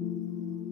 Música